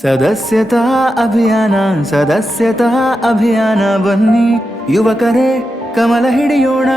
ಸದಸ್ಯತಾ ಅಭಿಯಾನ ಸದಸ್ಯತಾ ಅಭಿಯಾನ ಬನ್ನಿ. ಯುವಕರೇ, ಕಮಲ ಹಿಡಿಯೋಣ.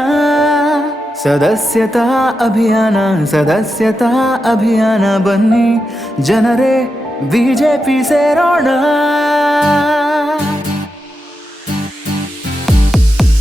ಸದಸ್ಯತಾ ಅಭಿಯಾನ ಸದಸ್ಯತಾ ಅಭಿಯಾನ ಬನ್ನಿ. ಜನರೇ, ಬಿಜೆಪಿ ಸೇರೋಣ.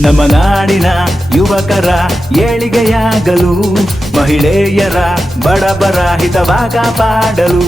ನಮ್ಮ ನಾಡಿನ ಯುವಕರ ಏಳಿಗೆಯಾಗಲು, ಮಹಿಳೆಯರ ಬಡಬರ ಹಿತವಾಗ ಪಾಡಲು,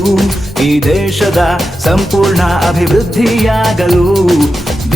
ಈ ದೇಶದ ಸಂಪೂರ್ಣ ಅಭಿವೃದ್ಧಿಯಾಗಲು,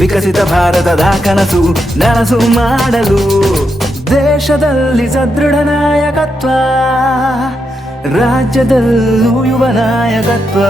ವಿಕಸಿತ ಭಾರತದ ಕನಸು ನನಸು ಮಾಡಲು, ದೇಶದಲ್ಲಿ ಸದೃಢ ನಾಯಕತ್ವ, ರಾಜ್ಯದಲ್ಲೂ ಯುವ ನಾಯಕತ್ವ.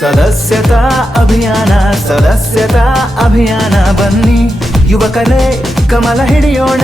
ಸದಸ್ಯತಾ ಅಭಿಯಾನ ಸದಸ್ಯತಾ ಅಭಿಯಾನ ಬನ್ನಿ. ಯುವಕರೇ ಕಮಲ ಹಿಡಿಯೋಣ.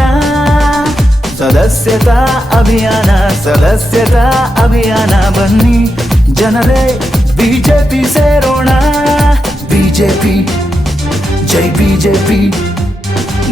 ಸದಸ್ಯತಾ ಅಭಿಯಾನ ಸದಸ್ಯತಾ ಅಭಿಯಾನ ಬನ್ನಿ. ಜನರೇ, ಬಿಜೆಪಿ ಸೇರೋಣ. ಬಿಜೆಪಿ, ಜೈ ಬಿಜೆಪಿ.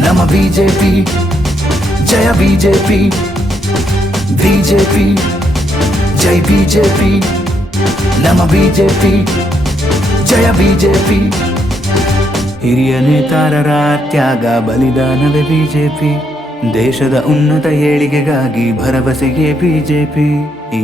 ನಮ್ಮ ಬಿಜೆಪಿ, ಜಯ ಬಿಜೆಪಿ. ಬಿಜೆಪಿ, ಜೈ ಬಿಜೆಪಿ. ನಮ್ಮ ಬಿಜೆಪಿ, ಜಯ ಬಿಜೆಪಿ. ಹಿರಿಯ ನೇತಾರರ ತ್ಯಾಗ, ಬಲಿದಾನವೇ ಬಿಜೆಪಿ. ದೇಶದ ಉನ್ನತ ಏಳಿಗೆಗಾಗಿ ಭರವಸೆಗೆ ಬಿಜೆಪಿ.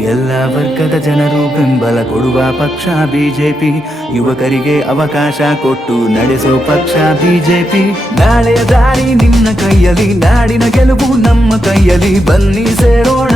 ಎಲ್ಲ ವರ್ಗದ ಜನರು ಬೆಂಬಲ ಕೊಡುವ ಪಕ್ಷ ಬಿಜೆಪಿ. ಯುವಕರಿಗೆ ಅವಕಾಶ ಕೊಟ್ಟು ನಡೆಸೋ ಪಕ್ಷ ಬಿಜೆಪಿ. ನಾಳೆಯ ದಾರಿ ನಿನ್ನ ಕೈಯಲ್ಲಿ, ನಾಡಿನ ಗೆಲುವು ನಮ್ಮ ಕೈಯಲ್ಲಿ. ಬನ್ನಿ ಸೇರೋಣ,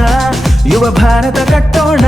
ಯುವ ಭಾರತ ಕಟ್ಟೋಣ.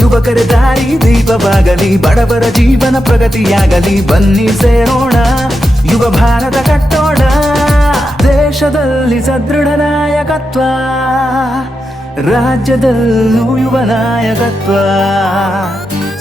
ಯುವಕರ ದಾರಿ ದೀಪವಾಗಲಿ, ಬಡವರ ಜೀವನ ಪ್ರಗತಿಯಾಗಲಿ, ಬನ್ನಿ ಸೇರೋಣ, ಯುವ ಭಾರತ ಕಟ್ಟೋಣ. ದೇಶದಲ್ಲಿ ಸದೃಢ ನಾಯಕತ್ವ, ರಾಜ್ಯದಲ್ಲೂ ಯುವ ನಾಯಕತ್ವ.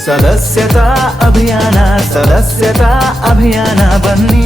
ಸದಸ್ಯತಾ ಅಭಿಯಾನ ಸದಸ್ಯತಾ ಅಭಿಯಾನ, ಬನ್ನಿ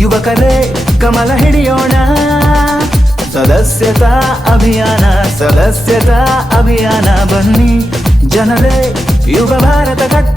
ಯುವಕರೇ, ಕಮಲ ಹಿಡಿಯೋಣ. ಸದಸ್ಯತಾ ಅಭಿಯಾನ ಸದಸ್ಯತಾ ಅಭಿಯಾನ, ಬನ್ನಿ ಜನರೇ ಯುವ ಭಾರತ ಕಟ್ಟೋಣ